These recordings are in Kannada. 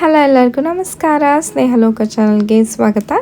ಹಲೋ ಎಲ್ಲರಿಗೂ ನಮಸ್ಕಾರ. ಸ್ನೇಹ ಲೋಕ ಚಾನಲ್ಗೆ ಸ್ವಾಗತ.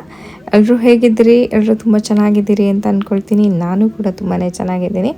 ಎಲ್ಲರೂ ಹೇಗಿದ್ದೀರಿ? ಎಲ್ಲರೂ ತುಂಬ ಚೆನ್ನಾಗಿದ್ದೀರಿ ಅಂತ ಅಂದ್ಕೊಳ್ತೀನಿ ನಾನು ಕೂಡ ತುಂಬಾ ಚೆನ್ನಾಗಿದ್ದೀನಿ.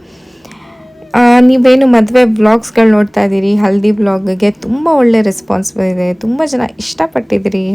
ನೀವೇನು ಮದುವೆ ವ್ಲಾಗ್ಸ್ಗಳು ನೋಡ್ತಾ ಇದ್ದೀರಿ? ಹಲ್ದಿ ವ್ಲಾಗ್ಗೆ ತುಂಬ ಒಳ್ಳೆ ರೆಸ್ಪಾನ್ಸ್ ಬಂದಿದೆ. ತುಂಬ ಜನ ಇಷ್ಟಪಟ್ಟಿದ್ದೀರಿ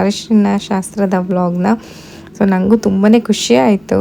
ಅರಿಶಿನ ಶಾಸ್ತ್ರದ ವ್ಲಾಗ್ನ. ಸೊ ನನಗೂ ತುಂಬಾ ಖುಷಿ ಆಯಿತು.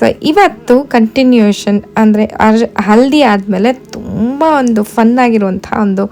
ಸೊ ಇವತ್ತು ಕಂಟಿನ್ಯೂಷನ್ ಅಂದರೆ ಅರ್, ಹಲ್ದಿ ಆದಮೇಲೆ ತುಂಬ ಒಂದು ಫನ್ ಆಗಿರುವಂಥ ಒಂದು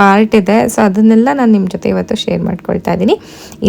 ಪಾರ್ಟ್ ಇದೆ. ಸೊ ಅದನ್ನೆಲ್ಲ ನಾನು ನಿಮ್ಮ ಜೊತೆ ಇವತ್ತು ಶೇರ್ ಮಾಡ್ಕೊಳ್ತಾ ಇದ್ದೀನಿ.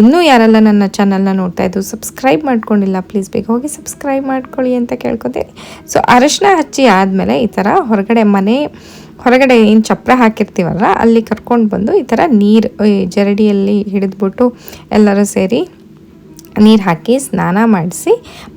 ಇನ್ನೂ ಯಾರೆಲ್ಲ ನನ್ನ ಚಾನಲ್ನ ನೋಡ್ತಾ ಇದ್ದು ಸಬ್ಸ್ಕ್ರೈಬ್ ಮಾಡ್ಕೊಂಡಿಲ್ಲ ಪ್ಲೀಸ್ ಬೇಗ ಹೋಗಿ ಸಬ್ಸ್ಕ್ರೈಬ್ ಮಾಡ್ಕೊಳ್ಳಿ ಅಂತ ಕೇಳ್ಕೊತೀನಿ ಸೊ ಅರಶಿನ ಹಚ್ಚಿ ಆದಮೇಲೆ ಈ ಥರ ಹೊರಗಡೆ ಮನೆ, ಹೊರಗಡೆ ಏನು ಚಪ್ರ ಹಾಕಿರ್ತೀವಲ್ಲ, ಅಲ್ಲಿ ಕರ್ಕೊಂಡು ಬಂದು ಈ ಥರ ನೀರು ಜರಡಿಯಲ್ಲಿ ಹಿಡಿದ್ಬಿಟ್ಟು ಎಲ್ಲರೂ ಸೇರಿ ನೀರು ಹಾಕಿ ಸ್ನಾನ ಮಾಡಿಸಿ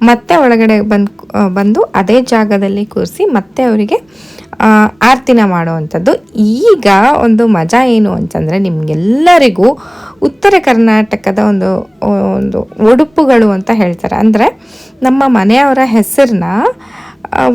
ಮತ್ತೆ ಒಳಗಡೆ ಬಂದು ಬಂದು ಅದೇ ಜಾಗದಲ್ಲಿ ಕೂರಿಸಿ ಮತ್ತೆ ಅವರಿಗೆ ಆರ್ತಿನ ಮಾಡುವಂಥದ್ದು. ಈಗ ಒಂದು ಮಜಾ ಏನು ಅಂತಂದರೆ ನಿಮಗೆಲ್ಲರಿಗೂ ಉತ್ತರ ಕರ್ನಾಟಕದ ಒಂದು ಒಂದು ಉಡುಪುಗಳು ಅಂತ ಹೇಳ್ತಾರೆ. ಅಂದರೆ ನಮ್ಮ ಮನೆಯವರ ಹೆಸರನ್ನ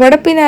ಒಡಪಿನ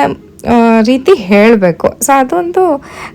ರೀತಿ ಹೇಳಬೇಕು. ಸೊ ಅದೊಂದು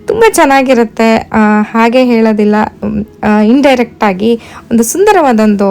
ತುಂಬ ಚೆನ್ನಾಗಿರುತ್ತೆ. ಹಾಗೆ ಹೇಳೋದಿಲ್ಲ. ಇಂಡೈರೆಕ್ಟಾಗಿ ಒಂದು ಸುಂದರವಾದೊಂದು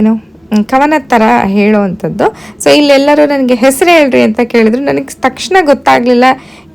ಏನು ಕವನ ಕವನದ ಥರ ಹೇಳೋವಂಥದ್ದು. ಸೊ ಇಲ್ಲೆಲ್ಲರೂ ನನಗೆ ಹೆಸರು ಹೇಳ್ರಿ ಅಂತ ಕೇಳಿದ್ರು. ನನಗೆ ತಕ್ಷಣ ಗೊತ್ತಾಗಲಿಲ್ಲ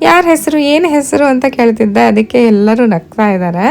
ಯಾರ ಹೆಸರು ಏನು ಹೆಸರು ಅಂತ ಕೇಳ್ತಿದ್ದೆ. ಅದಕ್ಕೆ ಎಲ್ಲರೂ ನಗ್ತಾ ಇದ್ದಾರೆ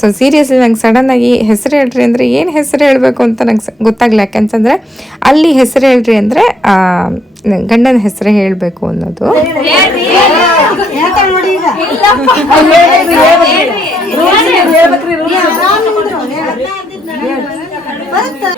ಸೊ ಸೀರಿಯಸ್ಲಿ ನಂಗೆ ಸಡನ್ನಾಗಿ ಹೆಸರು ಹೇಳ್ರಿ ಅಂದರೆ ಏನು ಹೆಸರು ಹೇಳಬೇಕು ಅಂತ ನಂಗೆ ಗೊತ್ತಾಗಲಿಲ್ಲ. ಯಾಕಂತಂದರೆ ಅಲ್ಲಿ ಹೆಸರು ಹೇಳ್ರಿ ಅಂದರೆ ಗಂಡನ ಹೆಸರು ಹೇಳಬೇಕು ಅನ್ನೋದು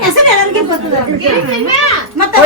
ಹೆಸರು ಎಲ್ಲರಿಗೆ ಗೊತ್ತು. ಮತ್ತೆ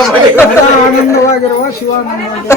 ಆನಂದವಾಗಿರುವ ಶಿವಾನಂದ.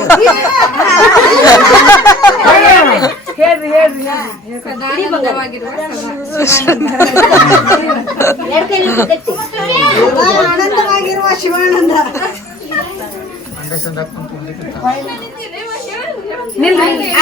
ಆನಂದವಾಗಿರುವ ಶಿವಾನಂದ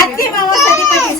ಅತ್ತಿ ಮಾವ ಸತಿಪತಿ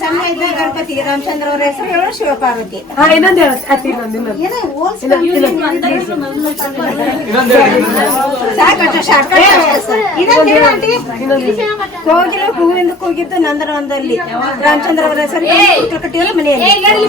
ಗಣಪತಿ ರಾಮಚಂದ್ರ ಅವರ ಹೆಸರು ಹೇಳು ಶಿವಪಾರ್ವತಿ. ಕೋಗಿಲೆ ಹೂವಿಂದ ಕೂಗಿದ್ದು ನಂದನವನದಲ್ಲಿ. ರಾಮಚಂದ್ರ ಅವರ ಹೆಸರು ಕಟ್ಟಿಯಲ್ಲ ಮನೆಯಲ್ಲಿ.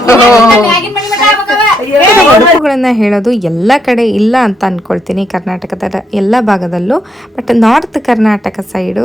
ಉಡುಪುಗಳನ್ನ ಹೇಳೋದು ಎಲ್ಲ ಕಡೆ ಇಲ್ಲ ಅಂತ ಅನ್ಕೊಳ್ತೀನಿ. ಕರ್ನಾಟಕದ ಎಲ್ಲ ಭಾಗದಲ್ಲೂ. ಬಟ್ ನಾರ್ತ್ ಕರ್ನಾಟಕ ಸೈಡು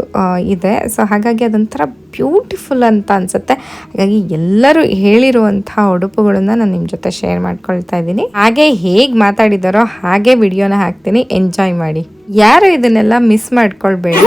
ಇದೆ. ಸೊ ಹಾಗಾಗಿ ಅದೊಂಥರ ಬ್ಯೂಟಿಫುಲ್ ಅಂತ ಅನ್ಸುತ್ತೆ. ಹಾಗಾಗಿ ಎಲ್ಲರೂ ಹೇಳಿರುವಂಥ ಉಡುಪುಗಳನ್ನು ನಾನು ನಿಮ್ಮ ಜೊತೆ ಶೇರ್ ಮಾಡ್ಕೊಳ್ತಾ ಇದ್ದೀನಿ. ಹಾಗೆ ಹೇಗೆ ಮಾತಾಡಿದಾರೋ ಹಾಗೆ ವಿಡಿಯೋನ ಹಾಕ್ತೀನಿ. ಎಂಜಾಯ್ ಮಾಡಿ. ಯಾರು ಇದನ್ನೆಲ್ಲ ಮಿಸ್ ಮಾಡ್ಕೊಳ್ಬೇಡಿ.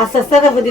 ಆ ಸಸ್ಯದ ಬುದ್ಧಿ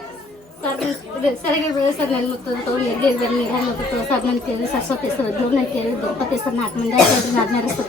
ನೋಡಿ ಸರಿಗೆ ಬೆಳೆಸೋದು ನನ್ನ ಮುತ್ತದ ತಗೊಂಡು ಎಲ್ಲಿ ಇದ್ದಾರೆ? ನೀರು ಹಲ್ಲುತ್ತೋ ಸರ್ ನನ್ನ ಕೇಳಿ ಸರಸ್ವತಿ ಹೆಸರು ದೇವ್ರ ನನ್ನ ಕೇಳಿ ದ್ರೌಪದಿ ಹೆಸರು ನಾಲ್ಕು ಮಂದಿ ಕೇಳ್ರಿ ಹದಿನಾರು ಹೆಸರು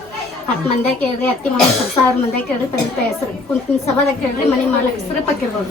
ಹತ್ತು ಮಂದಿ ಕೇಳ್ರಿ ಅತ್ತಿ ಮನೆ ಹೆಸರು ಸಾವಿರ ಮಂದಿ ಕೇಳಿರಿ ತಂದೆ ಹೆಸರು ಕುಂತಿನ ಸಭಾದಾಗ ಕೇಳ್ರಿ ಮನೆ ಮಾಲಕ್ ಹೆಸರು ಪಕ್ಕಿರ್ಬೋದು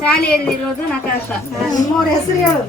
ಶಾಲೆಯಲ್ಲಿರೋದು ನಕಾಶ. ಮೂರ ಹೆಸರು ಹೇಳು.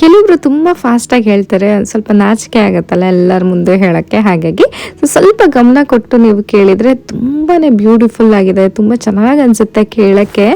ಕೆಲವೊಬ್ರು ತುಂಬ ಫಾಸ್ಟಾಗಿ ಹೇಳ್ತಾರೆ ಸ್ವಲ್ಪ ನಾಚಿಕೆ ಆಗುತ್ತಲ್ಲ ಎಲ್ಲರ ಮುಂದೆ ಹೇಳೋಕ್ಕೆ ಹಾಗಾಗಿ. ಸೊ ಸ್ವಲ್ಪ ಗಮನ ಕೊಟ್ಟು ನೀವು ಕೇಳಿದರೆ ತುಂಬಾ ಬ್ಯೂಟಿಫುಲ್ ಆಗಿದೆ ತುಂಬ ಚೆನ್ನಾಗಿ ಅನ್ಸುತ್ತೆ ಕೇಳೋಕ್ಕೆ.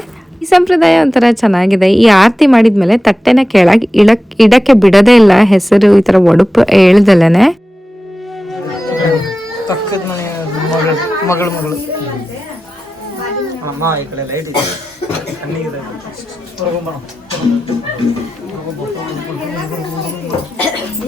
ಈ ಸಂಪ್ರದಾಯ ಒಂಥರ ಚೆನ್ನಾಗಿದೆ. ಈ ಆರತಿ ಮಾಡಿದ್ಮೇಲೆ ತಟ್ಟೆನ ಕೆಳಗೆ ಇಳಕ್ ಇಡಕ್ಕೆ ಬಿಡದೇ ಇಲ್ಲ. ಹೆಸರು ಈ ತರ ಒಡುಪು ಹೇಳ್ದಲ್ಲೇನೆ. ಎಲ್ಲ ಮನೆಯ ಮಗಳು ಮಗಳು ಮಗಳು. ಅಮ್ಮ ಈ ಕಡೆ ಲೈಟ್ ಇದೆ. ಕಣ್ಣಿಗಿದೆ ಹೊರಗೊಂಬಣ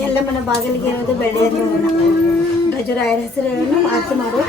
ಎಲ್ಲಮ್ಮನ ಬಾಗಿಲಿಗೆ ಇರೋದು ಬೆಳೆಯನ್ನು ಗಜರಾಯರ ಹೆಸರು ಹೇಳನ್ನು ಆರತಿ ಮಾಡುವ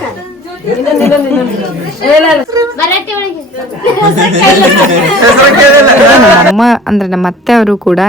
ನಮ್ಮ ಅಂದ್ರೆ ನಮ್ಮ ಅತ್ತೆ ಅವರು ಕೂಡ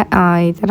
ಈ ಥರ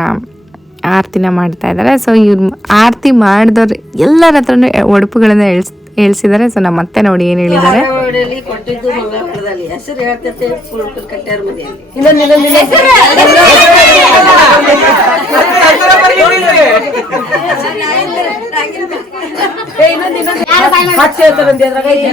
ಆರತಿನ ಮಾಡ್ತಾ ಇದ್ದಾರೆ. ಸೊ ಇವ್ರು ಆರತಿ ಮಾಡಿದವ್ರು ಎಲ್ಲರ ಹತ್ರನೂ ಒಡಪುಗಳನ್ನ ಎಳ್ಸ್ ಹೇಳ್ಸಿದ್ದಾರೆ. ಸೊ ನಮ್ಮ ಅತ್ತೆ ನೋಡಿ ಏನು ಹೇಳಿದ್ದಾರೆ.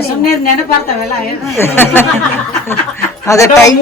ಸುಮ್ಮನೆ ನೆನಪಾರ್ತಾವೆಲ್ಲ ಅದೇ ಟೈಮ್.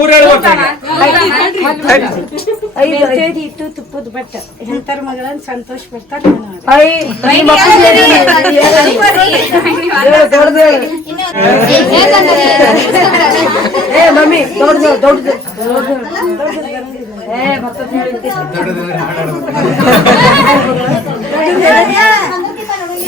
ಇಟ್ಟು ತುಪ್ಪದ ಬಟ್ಟ. ಎಂತರ ಮಗಳನ್ನ ಸಂತೋಷ ಪಡ್ತಾರೆ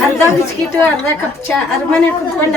ಅರ್ಧ ಬಿಸ್ಕಿಟ್ ಅರ್ಧ ಕಪ್ ಚಾ ಅರಮನೆ ಕುತ್ಕೊಂಡ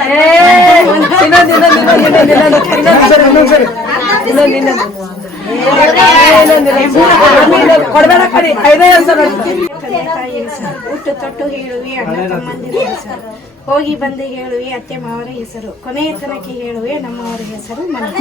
ತಂದೆ ತಾಯಿ ಹೆಸರು ಹುಟ್ಟು ತೊಟ್ಟು ಹೇಳುವಿ ಅಣ್ಣ ತಮ್ಮಂದಿರ ಹೆಸರು ಹೋಗಿ ಬಂದು ಹೇಳುವಿ ಅತ್ತೆ ಮಾವರ ಹೆಸರು ಕೊನೆಯ ತನಕ ಹೇಳುವೆ ನಮ್ಮವರ ಹೆಸರು ಮನೆ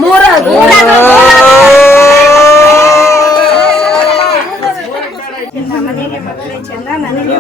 ಮನೆಗೆ ಮಕ್ಕಳೇ ಚಂದ ನನಗೆ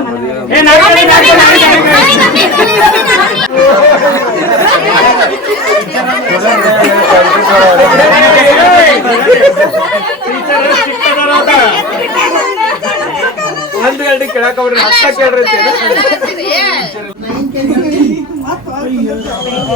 ಒಂದು ಗಂಟೆ ಕೇಳಕ್ ಹೋಗ್ರಿ ಹತ್ತ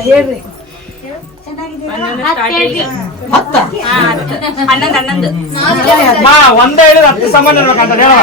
ಕೇಳ್ರಿ ಮಾ ಒಂದೇ ಹೇಳಿದ್ರೆ ಹತ್ತು ಇರ್ಬೇಕಂತ ಹೇಳವ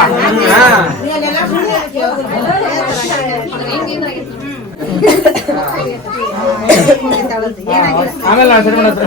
ಹತ್ರ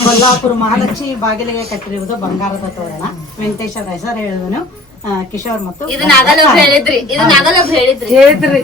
ಕೊಲ್ಲಾಪುರ ಮಹಾಲಕ್ಷ್ಮಿ ಬಾಗಿಲಿಗೆ ಕಟ್ಟಿರುವುದು ಬಂಗಾರದ ತೋರಣ. ವೆಂಕಟೇಶ್ವರ ಹೆಸರು ಹೇಳಿದನು. ಕಿಶೋರ್ ಮತ್ತು ಹೇಳಿದ್ರಿ. ಹೇಳಿದ್ರಿ.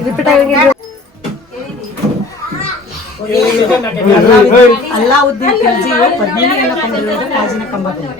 ಅಲ್ಲಾವುದ್ದೀನ್ ಖಿಲ್ಜಿಯು ಪದ್ಮಿನಿಯನ್ನು ಕೊಂಡಿರುವುದು ಕಾಜಿನ ಕಂಬಗಳು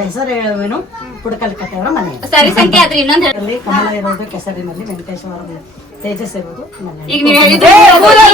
ಹೆಸರು ಹೇಳುವನು ಪುಡಕಲ್ ಕಟ್ಟೆಯವರ ಮನೆ ಸರಿ ಸಂಖ್ಯೆ ಆದ್ರೆ ಇನ್ನೊಂದು ಕಮಲ ಇರೋದು ಕೆಸರಿನಲ್ಲಿ ವೆಂಕಟೇಶ್ವರ ತೇಜಸ್ ಇರೋದು ಮನೆ ಈಗ ನೀವು ಬಂದಾಗ.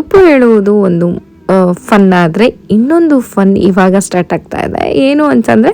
ಉಡುಪು ಹೇಳುವುದು ಒಂದು ಫನ್ ಆದರೆ ಇನ್ನೊಂದು ಫನ್ ಇವಾಗ ಸ್ಟಾರ್ಟ್ ಆಗ್ತಾ ಇದೆ. ಏನು ಅಂತಂದರೆ,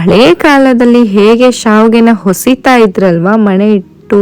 ಹಳೇ ಕಾಲದಲ್ಲಿ ಹೇಗೆ ಶಾವಿಗೆನ ಹೊಸಿತಾ ಇದ್ರಲ್ವ, ಮಣೆ ಇಟ್ಟು,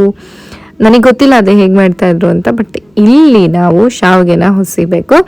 ನನಗೆ ಗೊತ್ತಿಲ್ಲ ಅದೇ ಹೇಗೆ ಮಾಡ್ತಾ ಇದ್ರು ಅಂತ ಬಟ್ ಇಲ್ಲಿ ನಾವು ಶಾವಿಗೆನ ಹೊಸಿಬೇಕು.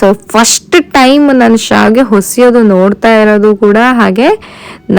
ಸೊ ಫಸ್ಟ್ ಟೈಮ್ ನಾನು ಶಾವಿಗೆ ಹೊಸಿಯೋದು ನೋಡ್ತಾ ಇರೋದು ಕೂಡ ಹಾಗೆ,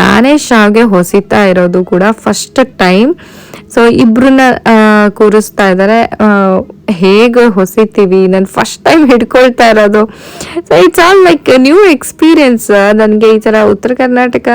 ನಾನೇ ಶಾವಿಗೆ ಹೊಸಿತಾ ಇರೋದು ಕೂಡ ಫಸ್ಟ್ ಟೈಮ್ ಸೊ ಇಬ್ಬರನ್ನ ಕೂರಿಸ್ತಾ ಇದ್ದಾರೆ ಹೇಗೆ ಹೊಸಿತೀವಿ, ನಾನು ಫಸ್ಟ್ ಟೈಮ್ ಹಿಡ್ಕೊಳ್ತಾ ಇರೋದು. So it's all like new experience ನನಗೆ ಈ ಥರ ಉತ್ತರ ಕರ್ನಾಟಕ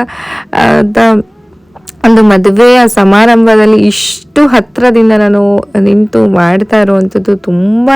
ಒಂದು ಮದುವೆಯ ಸಮಾರಂಭದಲ್ಲಿ ಇಷ್ಟು ಹತ್ತಿರದಿಂದ ನಾನು ನಿಂತು ಮಾಡ್ತಾ ಇರುವಂಥದ್ದು ತುಂಬಾ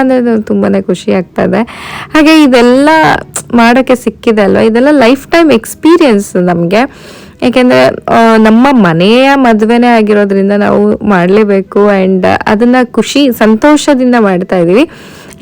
ತುಂಬಾ ಖುಷಿ ಆಗ್ತಾ ಇದೆ. ಹಾಗೆ ಇದೆಲ್ಲ ಮಾಡೋಕ್ಕೆ ಸಿಕ್ಕಿದೆ ಅಲ್ವಾ? ಇದೆಲ್ಲ ಲೈಫ್ ಟೈಮ್ ಎಕ್ಸ್ಪೀರಿಯನ್ಸ್ ನಮಗೆ. ಯಾಕೆಂದರೆ ನಮ್ಮ ಮನೆಯ ಮದುವೆನೇ ಆಗಿರೋದ್ರಿಂದ ನಾವು ಮಾಡಲೇಬೇಕು ಆ್ಯಂಡ್ ಅದನ್ನು ಖುಷಿ, ಸಂತೋಷದಿಂದ ಮಾಡ್ತಾ ಇದ್ದೀವಿ.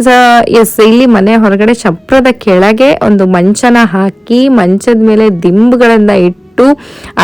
ಸೊ ಎಸ್ ಇಲ್ಲಿ ಮನೆ ಹೊರಗಡೆ ಚಪ್ರದ ಕೆಳಗೆ ಒಂದು ಮಂಚನ ಹಾಕಿ, ಮಂಚದ ಮೇಲೆ ದಿಂಬುಗಳನ್ನು ಇಟ್ಟು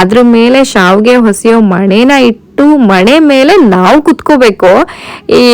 ಅದ್ರ ಮೇಲೆ ಶಾವ್ಗೆ, ಹೊಸೆಯೋ, ಮಣೆನ ಇಟ್ಟು, ಮಣೆ ಮೇಲೆ ನಾವು ಕುತ್ಕೋಬೇಕು.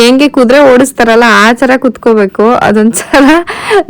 ಹೆಂಗೆ ಕುದುರೆ ಓಡಿಸ್ತಾರಲ್ಲ, ಆ ಥರ ಕುತ್ಕೋಬೇಕು. ಅದೊಂದ್ಸಲ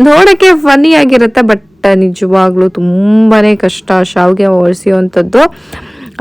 ನೋಡೋಕ್ಕೆ ಫನ್ನಿ ಆಗಿರುತ್ತೆ ಬಟ್ ನಿಜವಾಗ್ಲೂ ತುಂಬಾನೇ ಕಷ್ಟ ಶಾವ್ಗೆ ಹೊರಿಸಿಯುವಂಥದ್ದು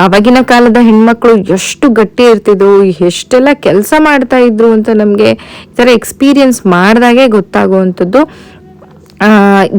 ಅವಾಗಿನ ಕಾಲದ ಹೆಣ್ಮಕ್ಳು ಎಷ್ಟು ಗಟ್ಟಿ ಇರ್ತಿದ್ರು, ಎಷ್ಟೆಲ್ಲ ಕೆಲಸ ಮಾಡ್ತಾ ಇದ್ರು ಅಂತ ನಮಗೆ ಈ ಥರ ಎಕ್ಸ್ಪೀರಿಯನ್ಸ್ ಮಾಡಿದಾಗೆ ಗೊತ್ತಾಗುವಂಥದ್ದು.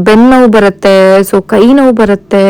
ಬೆನ್ನು ನೋವು ಬರುತ್ತೆ ಸೊ ಕೈ ನೋವು ಬರುತ್ತೆ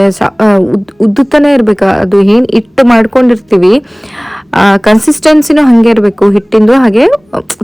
ಉದ್ದುತ್ತಾನೆ ಇರ್ಬೇಕು, ಅದು ಏನು ಹಿಟ್ಟು ಮಾಡ್ಕೊಂಡಿರ್ತೀವಿ ಕನ್ಸಿಸ್ಟೆನ್ಸಿನೂ ಹಾಗೆ ಇರಬೇಕು, ಹಿಟ್ಟಿಂದು ಹಾಗೆ,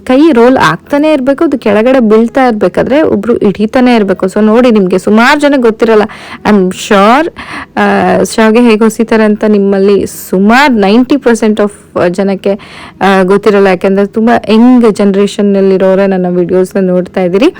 ಕೈ ರೋಲ್ ಆಗ್ತಾನೆ ಇರಬೇಕು, ಅದು ಕೆಳಗಡೆ ಬೀಳ್ತಾ ಇರಬೇಕಾದ್ರೆ ಒಬ್ರು ಹಿಡಿತಾನೆ ಇರಬೇಕು ಸೊ ನೋಡಿ ನಿಮಗೆ, ಸುಮಾರು ಜನ ಗೊತ್ತಿರಲ್ಲ ಐ ಆಮ್ ಶೋರ್ ಶಾವ್ಗೆ ಹೇಗೆ ಹೊಸಿತಾರೆ ಅಂತ ನಿಮ್ಮಲ್ಲಿ ಸುಮಾರು ನೈಂಟಿ ಪರ್ಸೆಂಟ್ ಆಫ್ ಜನಕ್ಕೆ ಗೊತ್ತಿರಲ್ಲ, ಯಾಕೆಂದರೆ ತುಂಬ ಯಂಗ್ ಜನ್ರೇಷನ್ನಲ್ಲಿರೋರೆ ನನ್ನ ವಿಡಿಯೋಸ್ನ ನೋಡ್ತಾ ಇದ್ದೀರಿ.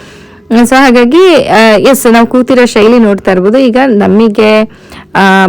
ಸೊ ಹಾಗಾಗಿ ಎಸ್ ನಾವು ಕೂತಿರೋ ಶೈಲಿ ನೋಡ್ತಾ ಇರ್ಬೋದು. ಈಗ ನಮಗೆ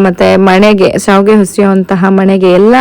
ಮತ್ತೆ ಮಣೆಗೆ ಶಾವಿಗೆ ಹೊಸಿಯುವಂತಹ ಮಣೆಗೆ ಎಲ್ಲ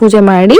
ಪೂಜೆ ಮಾಡಿ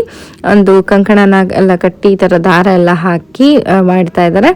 ಒಂದು ಕಂಕಣನ ಎಲ್ಲ ಕಟ್ಟಿ ಈ ಥರ ದಾರ ಎಲ್ಲ ಹಾಕಿ ಮಾಡ್ತಾ ಇದ್ದಾರೆ.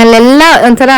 ಅಲ್ಲೆಲ್ಲ ಒಂಥರ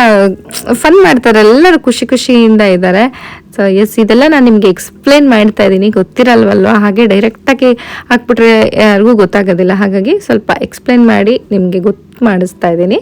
ಫನ್ ಮಾಡ್ತಾರೆ. ಎಲ್ಲರೂ ಖುಷಿ ಖುಷಿಯಿಂದ ಇದ್ದಾರೆ. ಸೊ ಎಸ್ ಇದೆಲ್ಲ ನಾನು ನಿಮಗೆ ಎಕ್ಸ್ಪ್ಲೇನ್ ಮಾಡ್ತಾ ಇದ್ದೀನಿ. ಗೊತ್ತಿರಲ್ವಲ್ವ? ಹಾಗೆ ಡೈರೆಕ್ಟಾಗಿ ಹಾಕ್ಬಿಟ್ರೆ ಯಾರಿಗೂ ಗೊತ್ತಾಗೋದಿಲ್ಲ. ಹಾಗಾಗಿ ಸ್ವಲ್ಪ ಎಕ್ಸ್ಪ್ಲೇನ್ ಮಾಡಿ ನಿಮಗೆ ಗೊತ್ತು ಮಾಡಿಸ್ತಾ ಇದ್ದೀನಿ.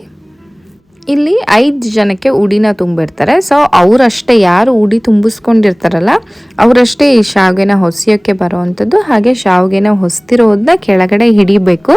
ಇಲ್ಲಿ ಐದು ಜನಕ್ಕೆ ಉಡಿನ ತುಂಬಿರ್ತಾರೆ. ಸೊ ಅವರಷ್ಟೇ ಯಾರು ಉಡಿ ತುಂಬಿಸ್ಕೊಂಡಿರ್ತಾರಲ್ಲ, ಅವರಷ್ಟೇ ಈ ಶಾವಿಗೆನ ಹೊಸಿಯೋಕ್ಕೆ ಬರೋವಂಥದ್ದು, ಹಾಗೆ ಶಾವಿಗೆನ ಹೊಸ್ತಿರೋದನ್ನ ಕೆಳಗಡೆ ಹಿಡಿಬೇಕು.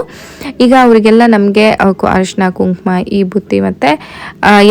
ಈಗ ಅವರಿಗೆಲ್ಲ ನಮಗೆ ಅರಿಶಿನ, ಕುಂಕುಮ, ಈ ಬುತ್ತಿ ಮತ್ತು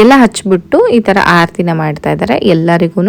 ಎಲ್ಲ ಹಚ್ಚಿಬಿಟ್ಟು ಈ ಥರ ಆರತಿನ ಮಾಡ್ತಾ ಇದ್ದಾರೆ ಎಲ್ಲರಿಗೂ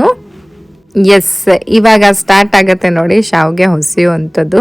ಎಸ್ ಇವಾಗ ಸ್ಟಾರ್ಟ್ ಆಗುತ್ತೆ ನೋಡಿ ಶಾವಿಗೆ ಹೊಸೆಯುವಂಥದ್ದು.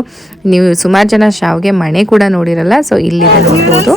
ನೀವು ಸುಮಾರು ಜನ ಶಾವಿಗೆ ಮಣೆ ಕೂಡ ನೋಡಿರಲ್ಲ ಸೊ ಇಲ್ಲಿದೆ ನೋಡ್ಬೋದು.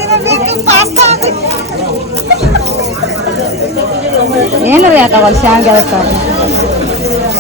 ಏನಾರ ಯಾಕಾಗಲ್ಲ ಶಾವಿಗೆ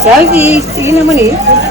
ಶಾವಿಗೆ ಈ ನಮೂನಿ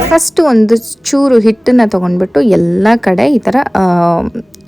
ಫಸ್ಟ್ ಒಂದು ಚೂರು ಹಿಟ್ಟನ್ನ ತೊಗೊಂಡ್ಬಿಟ್ಟು ಎಲ್ಲ ಕಡೆ ಈ ಥರ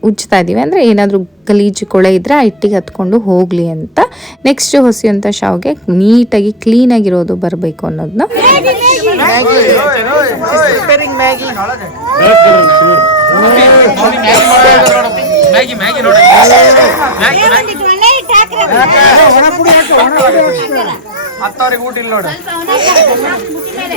ಆ, ಉಜ್ಜ್ತಾ ಇದ್ದೀವಿ. ಅಂದರೆ ಏನಾದರೂ ಗಲೀಜು ಕೊಳೆ ಇದ್ದರೆ ಆ ಹಿಟ್ಟಿಗೆ ಹತ್ಕೊಂಡು ಹೋಗಲಿ ಅಂತ. ನೆಕ್ಸ್ಟ್ ಹೊಸಿಯುವಂಥ ಶಾವ್ಗೆ ನೀಟಾಗಿ ಕ್ಲೀನಾಗಿರೋದು ಬರಬೇಕು ಅನ್ನೋದನ್ನ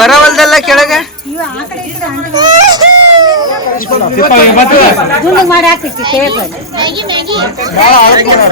ಬರವಲ್ದಲ್ಲ ಕೆಳಗೆ? ಮಾಡಿ ಹಾಕ್ತಿತ್ತು ಸೇಬ್ ಆ ಕಡೆ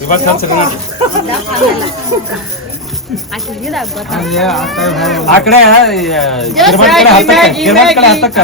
ಕಿರ್ಮಟ್ ಕಡೆ ಹತ್ತಕ್ಕ ಕಿರ್ಮಟ್ ಕಡೆ ಹತ್ತಕ್ಕ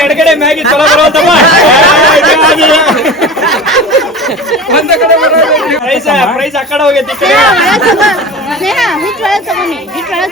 ಎಡಗಡೆ ಮ್ಯಾಗಿ ಚಲೋ ಬರೋತಮ್ಮ ಒಂದ ಕಡೆ ಪ್ರೈಸ್ ಪ್ರೈಸ್ ಆ ಕಡೆ ಹೋಗೈತಿ ಈ ಕಡೆ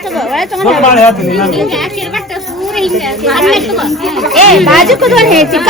ಸುಮ್ನೆ ಮಾಡಿ ಹೇಳ್ತೀನಿ ನಾನು. ಏ ಬಾಜು ಕುದ್ಕೊಂಡು ಹೇ ಚಿಕ್ಕ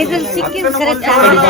ಇದು ಸಿಕ್ಕಿದ್ ಕರೆಕ್ಟ್ ಇಲ್ಲ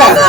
ಇಲ್ಲ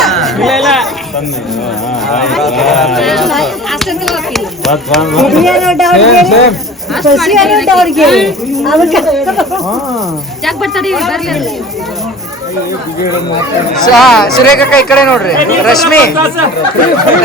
ಸುರೇಖಕ್ಕ ಈ ಕಡೆ ನೋಡ್ರಿ ರಶ್ಮಿ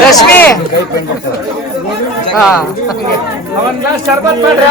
ರಶ್ಮಿ ಹಾ ಒಂದ್ ಗ್ಲಾಸ್ ಶರ್ಬತ್ ಮಾಡ್ರಿ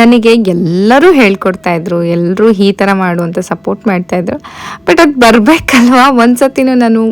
ನನಗೆ ಎಲ್ಲರೂ ಹೇಳ್ಕೊಡ್ತಾ ಇದ್ರು ಎಲ್ಲರೂ ಈ ಥರ ಮಾಡು ಅಂತ ಸಪೋರ್ಟ್ ಮಾಡ್ತಾ ಇದ್ರು. ಬಟ್ ಅದು ಬರಬೇಕಲ್ವಾ? ಒಂದ್ಸತಿನೂ ನಾನು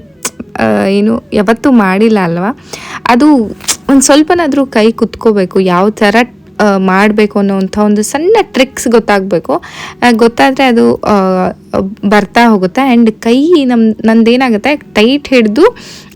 ಏನು, ಯಾವತ್ತೂ ಮಾಡಿಲ್ಲ ಅಲ್ವಾ? ಅದು ಒಂದು ಸ್ವಲ್ಪನಾದರೂ ಕೈ ಕುತ್ಕೋಬೇಕು, ಯಾವ ಥರ ಮಾಡಬೇಕು ಅನ್ನೋವಂಥ ಒಂದು ಸಣ್ಣ ಟ್ರಿಕ್ಸ್ ಗೊತ್ತಾಗಬೇಕು. ಗೊತ್ತಾದರೆ ಅದು ಬರ್ತಾ ಹೋಗುತ್ತೆ. ಆ್ಯಂಡ್ ಕೈ ನಮ್ಮ ನಂದೇನಾಗುತ್ತೆ ಟೈಟ್ ಹಿಡಿದು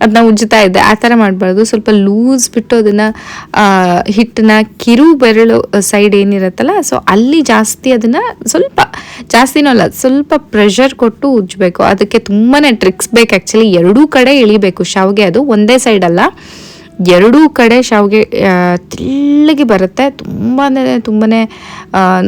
ಅದನ್ನ ಉಜ್ಜುತ್ತಾ ಇದ್ದೆ ಆ ಥರ ಮಾಡಬಾರ್ದು. ಸ್ವಲ್ಪ ಲೂಸ್ ಬಿಟ್ಟು ಅದನ್ನು ಹಿಟ್ಟನ್ನ ಕಿರು ಬೆರಳು ಸೈಡ್ ಏನಿರುತ್ತಲ್ಲ ಸೊ ಅಲ್ಲಿ ಜಾಸ್ತಿ ಅದನ್ನು ಸ್ವಲ್ಪ, ಜಾಸ್ತಿನೂ ಅಲ್ಲ, ಸ್ವಲ್ಪ ಪ್ರೆಷರ್ ಕೊಟ್ಟು ಉಜ್ಜಬೇಕು ಅದಕ್ಕೆ ತುಂಬಾ ಟ್ರಿಕ್ಸ್ ಬೇಕು. ಆ್ಯಕ್ಚುಲಿ ಎರಡೂ ಕಡೆ ಇಳಿಬೇಕು ಶಾವಿಗೆ ಅದು ಒಂದೇ ಸೈಡ್ ಅಲ್ಲ. ಎರಡೂ ಕಡೆ ಶಾವಿಗೆ ತಿಳ್ಳಗಿ ಬರುತ್ತೆ. ತುಂಬಾ ತುಂಬಾ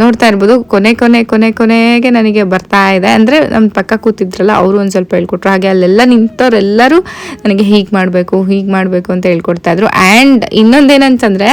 ನೋಡ್ತಾ ಇರ್ಬೋದು. ಕೊನೆ ಕೊನೆ ಕೊನೆ, ಕೊನೆಗೆ ನನಗೆ ಬರ್ತಾ ಇದೆ. ಅಂದರೆ ನಮ್ಮ ಪಕ್ಕ ಕೂತಿದ್ರಲ್ಲ, ಅವರು ಒಂದು ಸ್ವಲ್ಪ ಹೇಳ್ಕೊಟ್ರು. ಹಾಗೆ ಅಲ್ಲೆಲ್ಲ ನಿಂತವರೆಲ್ಲರೂ ನನಗೆ ಹೀಗೆ ಮಾಡಬೇಕು ಹೀಗೆ ಮಾಡಬೇಕು ಅಂತ ಹೇಳ್ಕೊಡ್ತಾ ಇದ್ರು. ಆ್ಯಂಡ್ ಇನ್ನೊಂದೇನಂತಂದರೆ,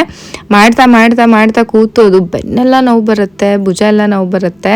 ಮಾಡ್ತಾ ಮಾಡ್ತಾ ಮಾಡ್ತಾ ಕೂತೋದು, ಬೆನ್ನೆಲ್ಲ ನೋವು ಬರುತ್ತೆ, ಭುಜ ಎಲ್ಲ ನೋವು ಬರುತ್ತೆ.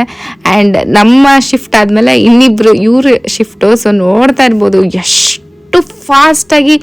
ಆ್ಯಂಡ್ ನಮ್ಮ ಶಿಫ್ಟ್ ಆದಮೇಲೆ ಇನ್ನಿಬ್ರು, ಇವರು ಶಿಫ್ಟು ಸೊ ನೋಡ್ತಾ ಇರ್ಬೋದು, ಎಷ್ಟು ಎಷ್ಟು ಫಾಸ್ಟಾಗಿ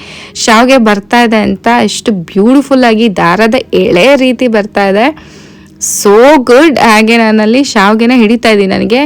ಶಾವಿಗೆ ಬರ್ತಾ ಇದೆ ಅಂತ, ಎಷ್ಟು ಬ್ಯೂಟಿಫುಲ್ ಆಗಿ ದಾರದ ಎಳೆ ರೀತಿ ಬರ್ತಾ ಇದೆ. ಸೋ ಗುಡ್ ಹಾಗೆ ನಾನಲ್ಲಿ ಶಾವಿಗೆನ ಹಿಡಿತಾ ಇದ್ದೀನಿ ನನಗೆ.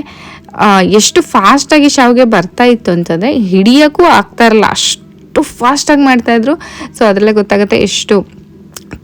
ಎಷ್ಟು ಫಾಸ್ಟಾಗಿ ಶಾವಿಗೆ ಬರ್ತಾ ಇತ್ತು ಅಂತಂದರೆ ಹಿಡಿಯೋಕ್ಕೂ ಆಗ್ತಾ ಇರಲ್ಲ, ಅಷ್ಟು ಫಾಸ್ಟಾಗಿ ಮಾಡ್ತಾಯಿದ್ರು ಸೊ ಅದರಲ್ಲೇ ಗೊತ್ತಾಗುತ್ತೆ ಎಷ್ಟು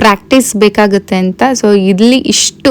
ಪ್ರಾಕ್ಟೀಸ್ ಬೇಕಾಗುತ್ತೆ ಅಂತ. ಸೊ ಇಲ್ಲಿ ಇಷ್ಟು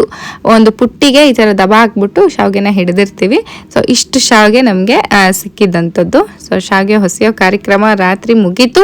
ಒಂದು ಪುಟ್ಟಿಗೆ ಈ ಥರ ದಬ ಹಾಕ್ಬಿಟ್ಟು ಶಾವಿಗೆನ ಹಿಡಿದಿರ್ತೀವಿ. ಸೊ ಇಷ್ಟು ಶಾವಿಗೆ ನಮಗೆ ಸಿಕ್ಕಿದ್ದಂಥದ್ದು ಸೊ ಶಾವಿಗೆ ಹೊಸೆಯೋ ಕಾರ್ಯಕ್ರಮ ರಾತ್ರಿ ಮುಗೀತು.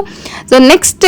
ಸೊ ನೆಕ್ಸ್ಟ್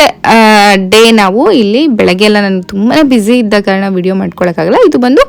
ಡೇ ನಾವು ಇಲ್ಲಿ ಬೆಳಗ್ಗೆ ಎಲ್ಲ ನಾನು ತುಂಬಾ ಬ್ಯುಸಿ ಇದ್ದ ಕಾರಣ ವಿಡಿಯೋ ಮಾಡ್ಕೊಳಕ್ಕಾಗಲ್ಲ. ಇದು ಬಂದು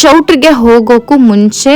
ಚೌಟ್ರಿಗೆ ಹೋಗೋಕ್ಕೂ ಮುಂಚೆ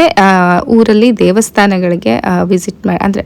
ಊರಲ್ಲಿ ದೇವಸ್ಥಾನಗಳಿಗೆ ವಿಸಿಟ್ ಮಾಡಿ ಅಂದರೆ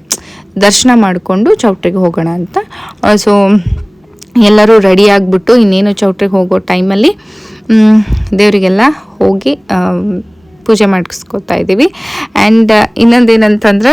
ದರ್ಶನ ಮಾಡಿಕೊಂಡು ಚೌಟ್ರಿಗೆ ಹೋಗೋಣ ಅಂತ. ಸೊ ಎಲ್ಲರೂ ರೆಡಿ ಆಗಿಬಿಟ್ಟು ಇನ್ನೇನು ಚೌಟ್ರಿಗೆ ಹೋಗೋ ಟೈಮಲ್ಲಿ ದೇವರಿಗೆಲ್ಲ ಹೋಗಿ ಪೂಜೆ ಮಾಡಿಸ್ಕೊತಾ ಇದ್ದೀವಿ. ಆ್ಯಂಡ್ ಇನ್ನೊಂದೇನಂತಂದ್ರೆ,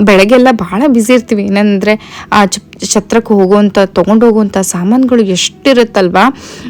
ಬೆಳಗ್ಗೆಲ್ಲ ಭಾಳ ಬ್ಯುಸಿ ಇರ್ತೀವಿ. ಏನಂದರೆ ಆ ಛತ್ರಕ್ಕೆ ಹೋಗುವಂಥ ತೊಗೊಂಡು ಹೋಗುವಂಥ ಸಾಮಾನುಗಳು ಎಷ್ಟಿರುತ್ತಲ್ವಾ?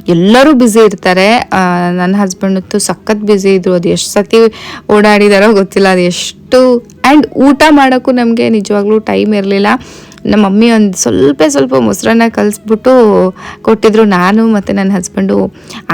ಎಲ್ಲರೂ ಬ್ಯುಸಿ ಇರ್ತಾರೆ. ನನ್ನ ಹಸ್ಬೆಂಡಂತೂ ಸಖತ್ ಬ್ಯುಸಿ ಇದ್ರು. ಅದು ಎಷ್ಟು ಸತಿ ಓಡಾಡಿದಾರೋ ಗೊತ್ತಿಲ್ಲ. ಅದು ಎಷ್ಟು ಆ್ಯಂಡ್ ಊಟ ಮಾಡೋಕ್ಕೂ ನಮಗೆ ನಿಜವಾಗ್ಲೂ ಟೈಮ್ ಇರಲಿಲ್ಲ. ನಮ್ಮ ಮಮ್ಮಿ ಒಂದು ಸ್ವಲ್ಪ ಸ್ವಲ್ಪ ಮೊಸರನ್ನ ಕಲಿಸ್ಬಿಟ್ಟು ಕೊಟ್ಟಿದ್ರು. ನಾನು ಮತ್ತು ನನ್ನ ಹಸ್ಬೆಂಡು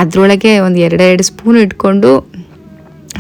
ಅದರೊಳಗೆ ಒಂದು ಎರಡೆರಡು ಸ್ಪೂನ್ ಇಟ್ಕೊಂಡು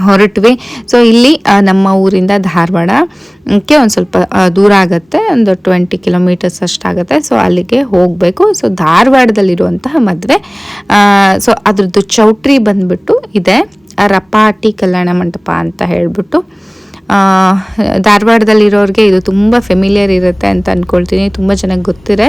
ಹೊರಟ್ವಿ. ಸೊ ಇಲ್ಲಿ ನಮ್ಮ ಊರಿಂದ ಧಾರವಾಡಕ್ಕೆ ಒಂದು ಸ್ವಲ್ಪ ದೂರ ಆಗುತ್ತೆ. ಒಂದು ಟ್ವೆಂಟಿ ಕಿಲೋಮೀಟರ್ಸ್ ಅಷ್ಟಾಗುತ್ತೆ ಸೊ ಅಲ್ಲಿಗೆ ಹೋಗಬೇಕು. ಸೊ ಧಾರವಾಡದಲ್ಲಿರುವಂತಹ ಮದುವೆ. ಸೊ ಅದ್ರದ್ದು ಚೌಟ್ರಿ ಬಂದ್ಬಿಟ್ಟು ಇದೆ. ರಪಾಟಿ ಕಲ್ಯಾಣ ಮಂಟಪ ಅಂತ ಹೇಳ್ಬಿಟ್ಟು. ಧಾರವಾಡದಲ್ಲಿರೋರಿಗೆ ಇದು ತುಂಬ ಫೆಮಿಲಿಯರ್ ಇರುತ್ತೆ ಅಂತ ಅಂದ್ಕೊಳ್ತೀನಿ ತುಂಬ ಚೆನ್ನಾಗಿ ಗೊತ್ತಿದೆ.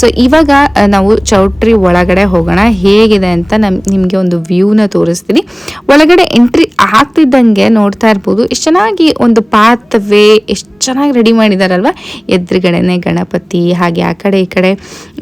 ಸೊ ಇವಾಗ ನಾವು ಚೌಟ್ರಿ ಒಳಗಡೆ ಹೋಗೋಣ. ಹೇಗಿದೆ ಅಂತ ನಮ್, ನಿಮಗೆ ಒಂದು ವ್ಯೂನ ತೋರಿಸ್ತೀನಿ. ಒಳಗಡೆ ಎಂಟ್ರಿ ಆಗ್ತಿದ್ದಂಗೆ ನೋಡ್ತಾ ಇರ್ಬೋದು. ಎಷ್ಟು ಚೆನ್ನಾಗಿ ಒಂದು ಪಾತ್ ವೇ ಎಷ್ಟು ಚೆನ್ನಾಗಿ ರೆಡಿ ಮಾಡಿದಾರಲ್ವ? ಎದುರುಗಡೆನೆ ಗಣಪತಿ, ಹಾಗೆ ಆ ಕಡೆ ಈ ಕಡೆ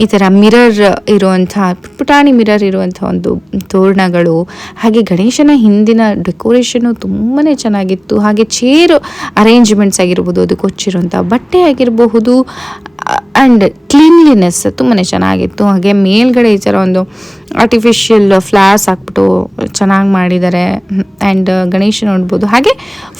ಈ ಥರ ಮಿರರ್ ಇರುವಂಥ, ಪುಟಾಣಿ ಮಿರರ್ ಇರುವಂಥ ಒಂದು ತೋರಣಗಳು, ಹಾಗೆ ಗಣೇಶನ ಹಿಂದಿನ ಡೆಕೋರೇಷನು ತುಂಬಾ ಚೆನ್ನಾಗಿತ್ತು. ಹಾಗೆ ಚೇರು ಅರೇಂಜ್ಮೆಂಟ್ಸ್ ಆಗಿರ್ಬೋದು ಅದಕ್ಕೆ ಹೊಚ್ಚಿರುವಂಥ ಬಟ್ಟೆ ಆಗಿರಬಹುದು ಆ್ಯಂಡ್ ಕ್ಲೀನ್ಲಿನೆಸ್ ತುಂಬಾ ಚೆನ್ನಾಗಿತ್ತು. ಹಾಗೆ ಮೇಲ್ಗಡೆ ಈ ಥರ ಒಂದು ಆರ್ಟಿಫಿಷಿಯಲ್ ಫ್ಲವರ್ಸ್ ಹಾಕ್ಬಿಟ್ಟು ಚೆನ್ನಾಗಿ ಮಾಡಿದ್ದಾರೆ. ಆ್ಯಂಡ್ ಗಣೇಶ ನೋಡ್ಬೋದು. ಹಾಗೆ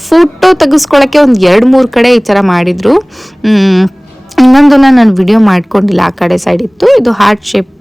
ಫೋಟೋ ತೆಗೆಸ್ಕೊಳ್ಳೋಕ್ಕೆ ಒಂದು ಎರಡು ಮೂರು ಕಡೆ ಈ ಥರ ಮಾಡಿದರು. ಇನ್ನೊಂದನ್ನ ನಾನು ವಿಡಿಯೋ ಮಾಡ್ಕೊಂಡಿಲ್ಲ, ಆ ಕಡೆ ಸೈಡ್ ಇತ್ತು. ಇದು ಹಾರ್ಟ್ ಶೇಪ್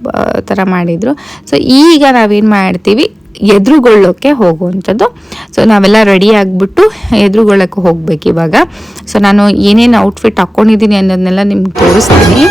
ಥರ ಮಾಡಿದರು. ಸೊ ಈಗ ನಾವೇನು ಮಾಡ್ತೀವಿ? ಎದುರುಗೊಳ್ಳೋಕ್ಕೆ ಹೋಗುವಂಥದ್ದು. ಸೊ ನಾವೆಲ್ಲ ರೆಡಿ ಆಗಿಬಿಟ್ಟು ಎದುರುಗೊಳ್ಳೋಕ್ಕೆ ಹೋಗ್ಬೇಕು ಇವಾಗ. ಸೊ ನಾನು ಏನೇನು ಔಟ್ಫಿಟ್ ಹಾಕ್ಕೊಂಡಿದ್ದೀನಿ ಅನ್ನೋದನ್ನೆಲ್ಲ ನಿಮ್ಗೆ ತೋರಿಸ್ತೀನಿ.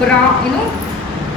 ಬ್ರಾ ಏನು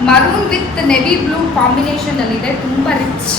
ಮರೂನ್ ವಿತ್ ನೆವಿ ಬ್ಲೂ ಕಾಂಬಿನೇಷನಲ್ಲಿದೆ ತುಂಬ ರಿಚ್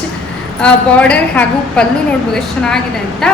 ಬಾರ್ಡರ್ ಹಾಗೂ ಪಲ್ಲು ನೋಡ್ಬೋದು ಎಷ್ಟು ಚೆನ್ನಾಗಿದೆ ಅಂತ.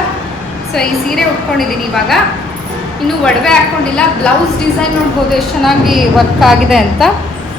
ಸೊ ಈ ಸೀರೆ ಉಟ್ಕೊಂಡಿದ್ದೀನಿ ಇವಾಗ. ಇನ್ನು ಒಡವೆ ಹಾಕ್ಕೊಂಡಿಲ್ಲ ಬ್ಲೌಸ್ ಡಿಸೈನ್ ನೋಡ್ಬೋದು ಎಷ್ಟು ಚೆನ್ನಾಗಿ ವರ್ಕ್ ಆಗಿದೆ ಅಂತ.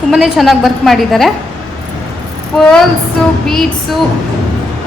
ತುಂಬಾ ಚೆನ್ನಾಗಿ ವರ್ಕ್ ಮಾಡಿದ್ದಾರೆ. ಪರ್ಲ್ಸು ಬೀಡ್ಸು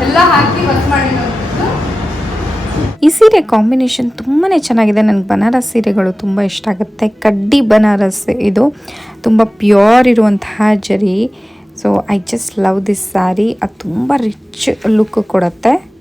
ಎಲ್ಲ ಹಾಕಿ ವರ್ಕ್ ಮಾಡಿರೋಂಥದ್ದು ಈ ಸೀರೆ ಕಾಂಬಿನೇಷನ್ ತುಂಬಾ ಚೆನ್ನಾಗಿದೆ. ನನಗೆ ಬನಾರಸ್ ಸೀರೆಗಳು ತುಂಬ ಇಷ್ಟ ಆಗುತ್ತೆ. ಕಡ್ಡಿ ಬನಾರಸ್ ಇದು. ತುಂಬ ಪ್ಯೂರ್ ಇರುವಂತಹ ಜರಿ. So I just love this sari ಅದು ತುಂಬ ರಿಚ್ ಲುಕ್ ಕೊಡುತ್ತೆ.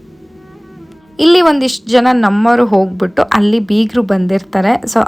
ಇಲ್ಲಿ ಒಂದಿಷ್ಟು ಜನ ನಮ್ಮವರು ಹೋಗ್ಬಿಟ್ಟು ಅಲ್ಲಿ ಬೀಗರು ಬಂದಿರ್ತಾರೆ. ಸೊ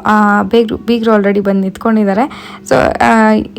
ಬೀಗರು ಬೀಗರು ಆಲ್ರೆಡಿ ಬಂದು ನಿಂತ್ಕೊಂಡಿದ್ದಾರೆ ಸೊ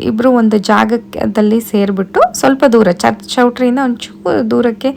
ಇಬ್ಬರು ಒಂದು ಜಾಗದಲ್ಲಿ ಸೇರಿಬಿಟ್ಟು ಸ್ವಲ್ಪ ದೂರ ಚರ್ಚ್ ಚೌಟ್ರಿಯಿಂದ ಒಂಚೂರು ದೂರಕ್ಕೆ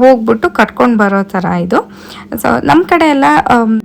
ಹೋಗ್ಬಿಟ್ಟು ಕಟ್ಕೊಂಡು ಬರೋ ಥರ ಇದು. ಸೊ ನಮ್ಮ ಕಡೆ ಎಲ್ಲ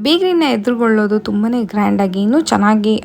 ಬೀಗ್ರಿನ ಎದುರುಗೊಳ್ಳೋದು ತುಂಬಾ ಗ್ರ್ಯಾಂಡಾಗಿ ಇನ್ನೂ ಚೆನ್ನಾಗಿ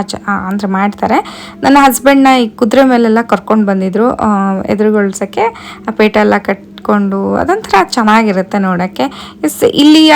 ಆಚ ಅಂದರೆ ಮಾಡ್ತಾರೆ. ನನ್ನ ಹಸ್ಬೆಂಡ್ನ ಈ ಕುದುರೆ ಮೇಲೆಲ್ಲ ಕರ್ಕೊಂಡು ಬಂದಿದ್ರು ಆ, ಎದುರುಗೊಳ್ಸೋಕ್ಕೆ. ಪೇಟ ಎಲ್ಲ ಕಟ್ಕೊಂಡು ಅದೊಂಥರ ಚೆನ್ನಾಗಿರುತ್ತೆ ನೋಡೋಕ್ಕೆ. ಎಸ್ ಇಲ್ಲಿಯ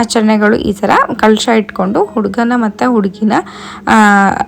ಆಚರಣೆಗಳು ಈ ಥರ ಕಳಶ ಇಟ್ಕೊಂಡು ಹುಡುಗನ ಮತ್ತು ಹುಡುಗಿನ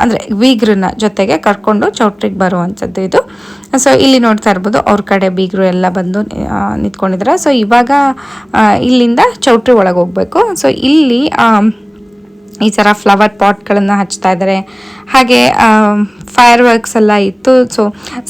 ಅಂದರೆ ಬೀಗ್ರನ್ನ ಜೊತೆಗೆ ಕರ್ಕೊಂಡು ಚೌಟ್ರಿಗೆ ಬರುವಂಥದ್ದು ಇದು. ಸೊ ಇಲ್ಲಿ ನೋಡ್ತಾ ಇರ್ಬೋದು ಅವ್ರ ಕಡೆ ಬೀಗರು ಎಲ್ಲ ಬಂದು ನಿಂತ್ಕೊಂಡಿದ್ದಾರೆ ಸೊ ಇವಾಗ ಇಲ್ಲಿಂದ ಚೌಟ್ರಿ ಒಳಗೆ ಹೋಗಬೇಕು. ಸೊ ಇಲ್ಲಿ ಈ ಥರ ಫ್ಲವರ್ ಪಾಟ್ಗಳನ್ನು ಹಚ್ತಾ ಇದ್ದಾರೆ ಹಾಗೆ ಫೈರ್ ವರ್ಕ್ಸ್ ಎಲ್ಲ ಇತ್ತು. ಸೊ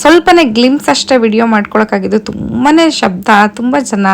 ಸ್ವಲ್ಪನೇ ಗ್ಲಿಮ್ಸ್ ಅಷ್ಟೇ ವಿಡಿಯೋ ಮಾಡ್ಕೊಳಕ್ಕಾಗಿದ್ದು ತುಂಬಾ ಶಬ್ದ, ತುಂಬ ಜನ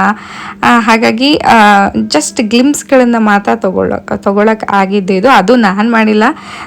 ಹಾಗಾಗಿ ಜಸ್ಟ್ ಗ್ಲಿಮ್ಸ್ಗಳನ್ನು ಮಾತ್ರ ತೊಗೊಳ್ಳೋ ತೊಗೊಳಕ್ಕೆ ಆಗಿದ್ದು ಇದು. ಅದು ನಾನು ಮಾಡಿಲ್ಲ.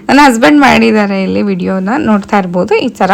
ನನ್ನ ಹಸ್ಬೆಂಡ್ ಮಾಡಿದ್ದಾರೆ ಇಲ್ಲಿ ವಿಡಿಯೋನ ನೋಡ್ತಾ ಇರ್ಬೋದು. ಈ ಥರ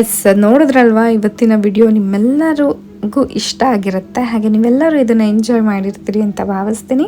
ಎಸ್ ನೋಡಿದ್ರಲ್ವಾ? ಇವತ್ತಿನ ವಿಡಿಯೋ ನಿಮ್ಮೆಲ್ಲರಿಗೂ ಇಷ್ಟ ಆಗಿರುತ್ತೆ. ಹಾಗೆ ನೀವೆಲ್ಲರೂ ಇದನ್ನು ಎಂಜಾಯ್ ಮಾಡಿರ್ತೀರಿ ಅಂತ ಭಾವಿಸ್ತೀನಿ.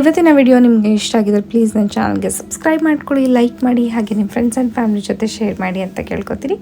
ಇವತ್ತಿನ ವಿಡಿಯೋ ನಿಮಗೆ ಇಷ್ಟ ಆಗಿದ್ರೆ ಪ್ಲೀಸ್ ನನ್ನ ಚಾನಲ್ಗೆ ಸಬ್ಸ್ಕ್ರೈಬ್ ಮಾಡ್ಕೊಳ್ಳಿ ಲೈಕ್ ಮಾಡಿ, ಹಾಗೆ ನಿಮ್ಮ ಫ್ರೆಂಡ್ಸ್ ಆ್ಯಂಡ್ ಫ್ಯಾಮಿಲಿ ಜೊತೆ ಶೇರ್ ಮಾಡಿ ಅಂತ ಕೇಳ್ಕೊತೀರಿ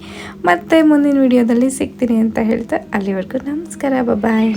ಮತ್ತು ಮುಂದಿನ ವಿಡಿಯೋದಲ್ಲಿ ಸಿಗ್ತೀನಿ ಅಂತ ಹೇಳ್ತಾ ಅಲ್ಲಿವರೆಗೂ ನಮಸ್ಕಾರ. ಬಾಯ್